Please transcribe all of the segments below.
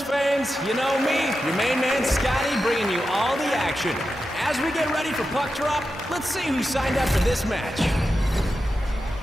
Fans, you know me, your main man Scotty bringing you all the action. As we get ready for puck drop, let's see who signed up for this match.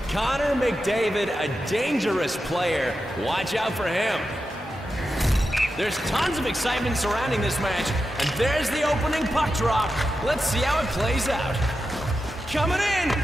Connor McDavid, a dangerous player. Watch out for him. There's tons of excitement surrounding this match, and there's the opening puck drop. Let's see how it plays out. Coming in!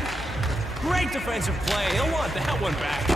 Great defensive play. He'll want that one back.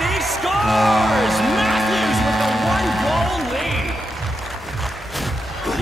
And he scores! Matthews with the one-goal lead.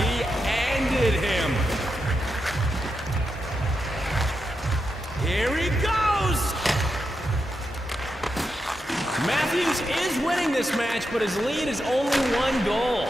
He ended him. Here he goes! Matthews is winning this match, but his lead is only one goal.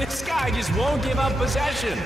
This guy just won't give up possession.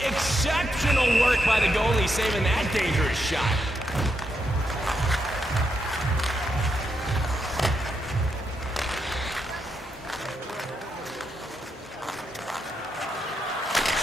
Exceptional work by the goalie saving that dangerous shot.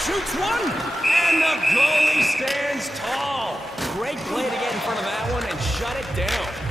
Shoots one, and the goalie stands tall. Great play to get in front of that one and shut it down.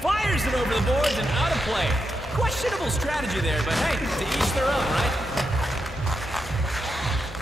Fires it over the boards and out of play. Questionable strategy there, but hey, to each their own, right?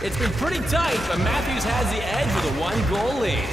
It's been pretty tight, but Matthews has the edge with a one-goal lead.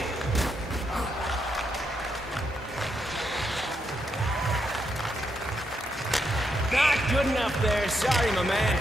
Not good enough there. Sorry, my man.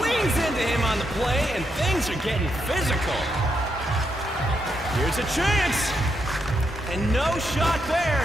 Leans into him on the play, and things are getting physical. Here's a chance. And no shot there.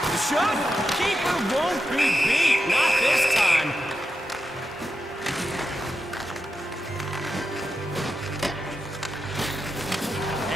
The shot. Keeper won't be beat. Not this time.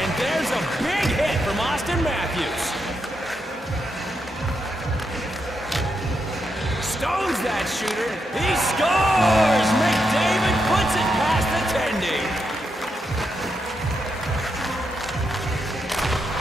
And there's a big hit from Austin Matthews. Stones that shooter. He scores! McDavid puts it past the Tendy.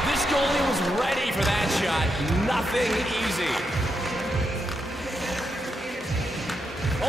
This goalie was ready for that shot. Nothing easy.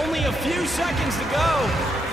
Only a few seconds to go.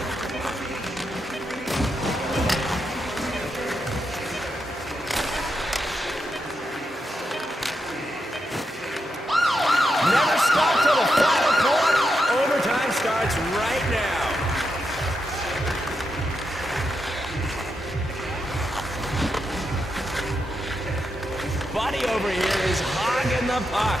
Buddy over here is hogging the puck.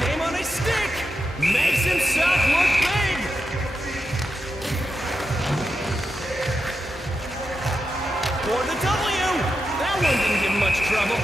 Game on his stick. Makes himself look big. For the W. That one didn't give much trouble.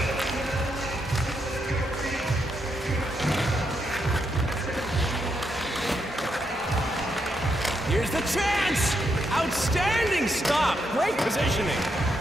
Here's the chance! Outstanding stop! Great positioning.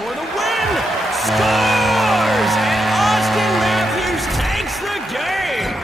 For the win! Scores! And Austin Matthews takes the game!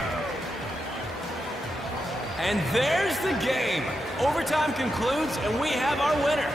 And there's the game. Overtime concludes, and we have our winner.